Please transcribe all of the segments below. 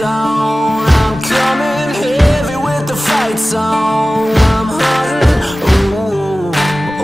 lights I'm coming heavy with the fight song I'm hunting, ooh,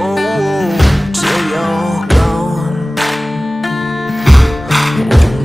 ooh, Till you're gone.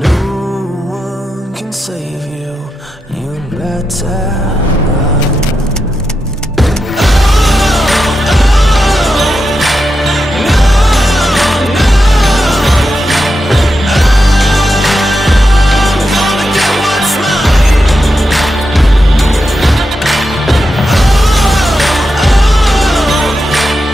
No one can save you, you better